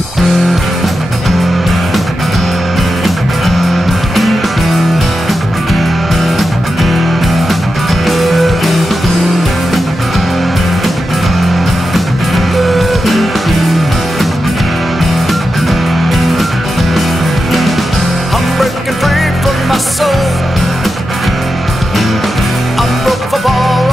Mm-hmm.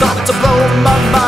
They to blow my mind.